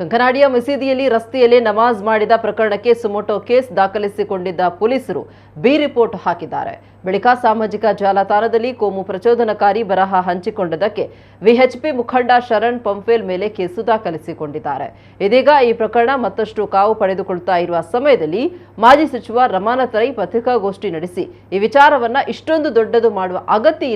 ಕಂಕನಾಡಿಯ ಮಸೀದಿಯಲ್ಲಿ ರಸ್ತೆಯಲ್ಲಿ ನಮಾಜ್ ಮಾಡಿದ ಪ್ರಕರಣಕ್ಕೆ ಸುಮೋಟೋ ಕೇಸ್ ದಾಖಲಿಸಿಕೊಂಡಿದ್ದ ಪೊಲೀಸರು ಬಿ ರಿಪೋರ್ಟ್ ಹಾಕಿದ್ದಾರೆ. ಬಳಿಕ ಸಾಮಾಜಿಕ ಜಾಲತಾಣದಲ್ಲಿ ಕೋಮು ಪ್ರಚೋದನಕಾರಿ ಬರಹ ಹಂಚಿಕೊಂಡದಕ್ಕೆ ವಿಎಚ್ಪಿ ಮುಖಂಡ ಶರಣ್ ಪಂಫೇಲ್ ಮೇಲೆ ಕೇಸು ದಾಖಲಿಸಿಕೊಂಡಿದ್ದಾರೆ. ಇದೀಗ ಈ ಪ್ರಕರಣ ಮತ್ತಷ್ಟು ಕಾವು ಪಡೆದುಕೊಳ್ತಾ ಇರುವ ಸಮಯದಲ್ಲಿ ಮಾಜಿ ಸಚಿವ ರಮಾನಾಥ್ ರೈ ಪತ್ರಿಕಾಗೋಷ್ಠಿ ನಡೆಸಿ ಈ ವಿಚಾರವನ್ನ ಇಷ್ಟೊಂದು ದೊಡ್ಡದು ಮಾಡುವ ಅಗತ್ಯ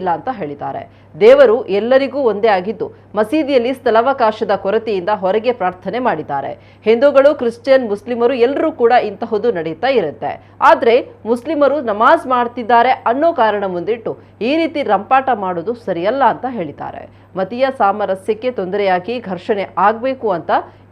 ಇಲ್ಲ ಅಂತ ಹೇಳಿದ್ದಾರೆ. ದೇವರು ಎಲ್ಲರಿಗೂ ಒಂದೇ ಆಗಿದ್ದು ಮಸೀದಿಯಲ್ಲಿ ಸ್ಥಳಾವಕಾಶದ ಕೊರತೆಯಿಂದ ಹೊರಗೆ ಪ್ರಾರ್ಥನೆ ಮಾಡಿದ್ದಾರೆ. ಹಿಂದೂಗಳು, ಕ್ರಿಶ್ಚಿಯನ್, ಮುಸ್ಲಿಮರು ಎಲ್ಲರೂ ಕೂಡ ಇಂತಹದ್ದು ನಡೆಯುತ್ತಾ ಇರುತ್ತೆ. ಆದ್ರೆ ಮುಸ್ಲಿಮರು ನಮಾಜ್ ಮಾಡ್ತಿದ್ದಾರೆ ಅನ್ನೋ ಕಾರಣ ಮುಂದಿಟ್ಟು ಈ ರೀತಿ ರಂಪಾಟ ಮಾಡೋದು ಸರಿಯಲ್ಲ ಅಂತ ಹೇಳಿದ್ದಾರೆ. ಮತೀಯ ಸಾಮರಸ್ಯಕ್ಕೆ ತೊಂದರೆಯಾಗಿ ಘರ್ಷಣೆ ಆಗಬೇಕು ಅಂತ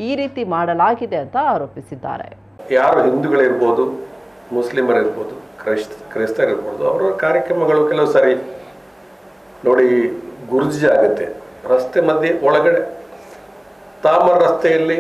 ಈ ರೀತಿ ಮಾಡಲಾಗಿದೆ ಅಂತ ಆರೋಪಿಸಿದ್ದಾರೆ. ಯಾರು ಹಿಂದೂಗಳಿರ್ಬೋದು, ಮುಸ್ಲಿಮರಿರ್ಬೋದು, ಕ್ರೈಸ್ತ, ಕ್ರೈಸ್ತರಿರ್ಬೋದು, ಅವರ ಕಾರ್ಯಕ್ರಮಗಳು ಕೆಲವು ಸರಿ ನೋಡಿ ಗುರ್ಜಿ ಆಗುತ್ತೆ. ರಸ್ತೆ ಮಧ್ಯೆ, ಒಳಗಡೆ ತಾಮರ ರಸ್ತೆಯಲ್ಲಿ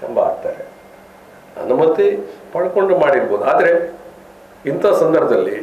ಕಂಬ ಹಾಕ್ತಾರೆ. ಅನುಮತಿ ಪಡ್ಕೊಂಡು ಮಾಡಿರ್ಬೋದು. ಆದರೆ ಇಂಥ ಸಂದರ್ಭದಲ್ಲಿ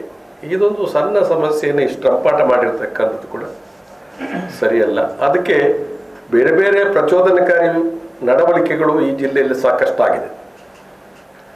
ಇದೊಂದು ಸಣ್ಣ ಸಮಸ್ಯೆಯನ್ನು ಇಷ್ಟು ಅಪ್ಪಾಟ ಮಾಡಿರ್ತಕ್ಕಂಥದ್ದು ಕೂಡ ಸರಿಯಲ್ಲ. ಅದಕ್ಕೆ ಬೇರೆ ಬೇರೆ ಪ್ರಚೋದನಕಾರಿ ನಡವಳಿಕೆಗಳು ಈ ಜಿಲ್ಲೆಯಲ್ಲಿ ಸಾಕಷ್ಟು ಆಗಿದೆ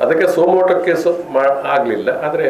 ಅದಕ್ಕೆ ಸೋಮೋಟಕ್ಕೆ ಸೊ ಮಾ, ಆಗಲಿಲ್ಲ. ಆದರೆ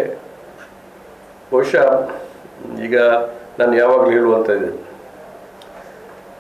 ಬಹುಶಃ ಈಗ ನಾನು ಯಾವಾಗಲೂ ಹೇಳುವಂಥದ್ದು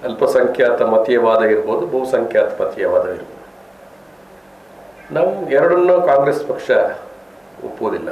ಅಲ್ಪಸಂಖ್ಯಾತ ಮತೀಯವಾದ ಇರ್ಬೋದು, ಬಹುಸಂಖ್ಯಾತ ಮತೀಯವಾದ ಇರ್ಬೋದು. ನಾವು ಎರಡನ್ನೂ ಕಾಂಗ್ರೆಸ್ ಪಕ್ಷ ಒಪ್ಪುವುದಿಲ್ಲ.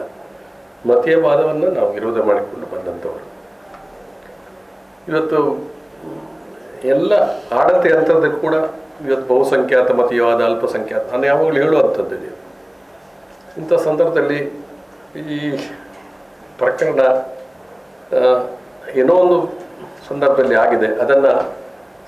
ಮತೀಯವಾದವನ್ನು ನಾವು ವಿರೋಧ ಮಾಡಿಕೊಂಡು ಬಂದಂಥವರು. ಇವತ್ತು ಎಲ್ಲ ಆಡಳಿತ ಯಂತ್ರದ ಕೂಡ ಇವತ್ತು ಬಹುಸಂಖ್ಯಾತ ಮತೀಯವಾದ ಅಲ್ಪಸಂಖ್ಯಾತ ನಾನು ಯಾವಾಗಲೂ ಹೇಳುವಂಥದ್ದು ಇದು. ಇಂಥ ಸಂದರ್ಭದಲ್ಲಿ ಈ ಪ್ರಕರಣ ಏನೋ ಒಂದು ಸಂದರ್ಭದಲ್ಲಿ ಆಗಿದೆ. ಅದನ್ನು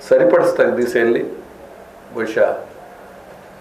ಸರಿಪಡಿಸ್ತಾ ದಿಸೆಯಲ್ಲಿ ಬಹುಶಃ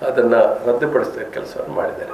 ಅದನ್ನು ರದ್ದುಪಡಿಸ್ತಾ ಕೆಲಸವನ್ನು ಮಾಡಿದ್ದಾರೆ.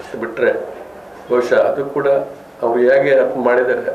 ಅಷ್ಟು ಬಿಟ್ಟರೆ ಬಹುಶಃ ಅದು ಕೂಡ ಅವರು ಹೇಗೆ ಮಾಡಿದ್ದಾರೆ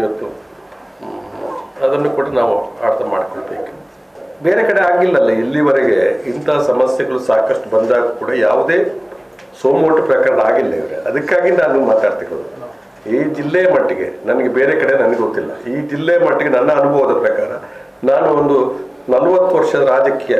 ಇವತ್ತು. ಅದನ್ನು ಕೂಡ ನಾವು ಅರ್ಥ ಮಾಡ್ಕೊಳ್ಬೇಕು. ಬೇರೆ ಕಡೆ ಆಗಿಲ್ಲಲ್ಲ, ಇಲ್ಲಿವರೆಗೆ ಇಂಥ ಸಮಸ್ಯೆಗಳು ಸಾಕಷ್ಟು ಬಂದಾಗ ಕೂಡ ಯಾವುದೇ ಸೋಮೋಟ ಪ್ರಕರಣ ಆಗಿಲ್ಲ ಇವರೆ. ಅದಕ್ಕಾಗಿ ನಾನು ಮಾತಾಡ್ತಿರೋದು. ಈ ಜಿಲ್ಲೆ ಮಟ್ಟಿಗೆ ನನಗೆ ಬೇರೆ ಕಡೆ ನನಗೆ ಗೊತ್ತಿಲ್ಲ. ಈ ಜಿಲ್ಲೆ ಮಟ್ಟಿಗೆ ನನ್ನ ಅನುಭವದ ಪ್ರಕಾರ ನಾನು ಒಂದು ನಲವತ್ತು ವರ್ಷದ ರಾಜಕೀಯ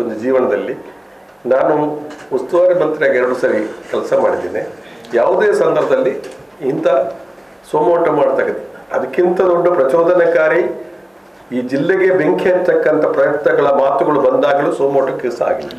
ಒಂದು ಜೀವನದಲ್ಲಿ ನಾನು ಉಸ್ತುವಾರಿ ಮಂತ್ರಿಯಾಗಿ ಎರಡು ಸರಿ ಕೆಲಸ ಮಾಡಿದ್ದೇನೆ. ಯಾವುದೇ ಸಂದರ್ಭದಲ್ಲಿ ಇಂಥ ಸೋಮೋಟ ಮಾಡ್ತಕ್ಕಂಥ ಅದಕ್ಕಿಂತ ದೊಡ್ಡ ಪ್ರಚೋದನಕಾರಿ ಈ ಜಿಲ್ಲೆಗೆ ಬೆಂಕಿ ಹಚ್ಚಕ್ಕಂಥ ಪ್ರಯತ್ನಗಳ ಮಾತುಗಳು ಬಂದಾಗಲೂ ಸೋಮೋಟ ಕೆಲಸ ಆಗಿಲ್ಲ.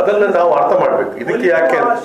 ಅದನ್ನ ನಾವು ಅರ್ಥ ಮಾಡ್ಬೇಕು. ಇದಕ್ಕೆ ಯಾಕೆ ಅಂತ?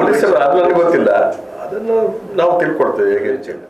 ಪೊಲೀಸರು ಅದು ನನಗೆ ಗೊತ್ತಿಲ್ಲ. ಅದನ್ನು ನಾವು ತಿಳ್ಕೊಡ್ತೇವೆ ಹೇಗೆ ಹೆಚ್ಚಿಲ್ಲ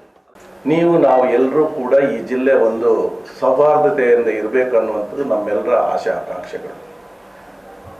ನೀವು ನಾವು ಎಲ್ಲರೂ ಕೂಡ ಈ ಜಿಲ್ಲೆ ಒಂದು ಸೌಹಾರ್ದತೆಯಿಂದ ಇರಬೇಕನ್ನುವಂಥದ್ದು ನಮ್ಮೆಲ್ಲರ ಆಶೆ, ಆಕಾಂಕ್ಷೆಗಳು.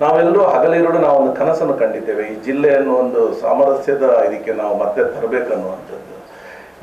ನಾವೆಲ್ಲರೂ ಹಗಲಿರುಳು ನಾವು ಒಂದು ಕನಸನ್ನು ಕಂಡಿದ್ದೇವೆ. ಈ ಜಿಲ್ಲೆಯನ್ನು ಒಂದು ಸಾಮರಸ್ಯದ ಇದಕ್ಕೆ ನಾವು ಮತ್ತೆ ತರಬೇಕನ್ನುವಂಥದ್ದು.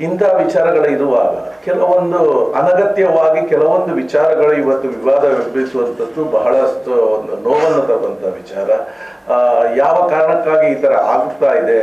ಇಂಥ ವಿಚಾರಗಳು ಇರುವಾಗ ಕೆಲವೊಂದು ಅನಗತ್ಯವಾಗಿ ಕೆಲವೊಂದು ವಿಚಾರಗಳು ಇವತ್ತು ವಿವಾದ ಎಬ್ಬಿಸುವಂಥದ್ದು ಬಹಳಷ್ಟು ಒಂದು ನೋವನ್ನು ತರುವಂಥ ವಿಚಾರ. ಯಾವ ಕಾರಣಕ್ಕಾಗಿ ಈ ಥರ ಆಗ್ತಾ ಇದೆ,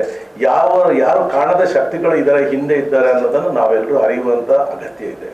ಯಾವ, ಯಾರು ಕಾಣದ ಶಕ್ತಿಗಳು ಇದರ ಹಿಂದೆ ಇದ್ದಾರೆ ಅನ್ನೋದನ್ನು ನಾವೆಲ್ಲರೂ ಅರಿಯುವಂಥ ಅಗತ್ಯ ಇದೆ.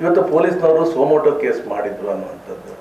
ಇವತ್ತು ಪೊಲೀಸ್ನವರು ಸೋಮೋಟೋ ಕೇಸ್ ಮಾಡಿದ್ರು ಅನ್ನುವಂಥದ್ದು.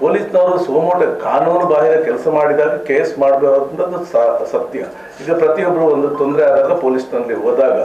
ಪೊಲೀಸ್ನವರು ಸೋಮೋಟೋ ಕಾನೂನು ಬಾಹಿರ ಕೆಲಸ ಮಾಡಿದಾಗ ಕೇಸ್ ಮಾಡಬೇಕು ಸತ್ಯ. ಈಗ ಪ್ರತಿಯೊಬ್ಬರು ಒಂದು ತೊಂದರೆ ಆದಾಗ ಪೊಲೀಸ್ನಲ್ಲಿ ಹೋದಾಗ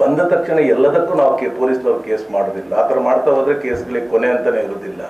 ಬಂದ ತಕ್ಷಣ ಎಲ್ಲದಕ್ಕೂ ನಾವು ಕೆ ಪೊಲೀಸ್ನವ್ರು ಕೇಸ್ ಮಾಡೋದಿಲ್ಲ. ಆ ಥರ ಮಾಡ್ತಾ ಹೋದರೆ ಕೇಸ್ಗಳಿಗೆ ಕೊನೆ ಅಂತಲೇ ಇರೋದಿಲ್ಲ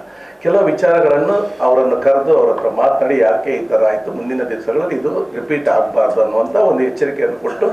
ಕೆಲವು ವಿಚಾರಗಳನ್ನು ಅವರನ್ನು ಕರೆದು ಅವ್ರ ಹತ್ರ ಮಾತನಾಡಿ ಯಾಕೆ ಈ ಥರ ಆಯಿತು, ಮುಂದಿನ ದಿವಸಗಳಲ್ಲಿ ಇದು ರಿಪೀಟ್ ಆಗಬಾರ್ದು ಅನ್ನುವಂಥ ಒಂದು ಎಚ್ಚರಿಕೆಯನ್ನು ಕೊಟ್ಟು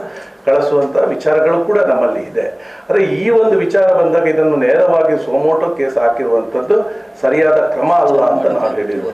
ಕಳಿಸುವಂಥ ವಿಚಾರಗಳು ಕೂಡ ನಮ್ಮಲ್ಲಿ ಇದೆ. ಆದರೆ ಈ ಒಂದು ವಿಚಾರ ಬಂದಾಗ ಇದನ್ನು ನೇರವಾಗಿ ಸೋಮೋಟೋ ಕೇಸ್ ಹಾಕಿರುವಂಥದ್ದು ಸರಿಯಾದ ಕ್ರಮ ಅಲ್ಲ ಅಂತ ನಾವು ಹೇಳಿರುವುದು.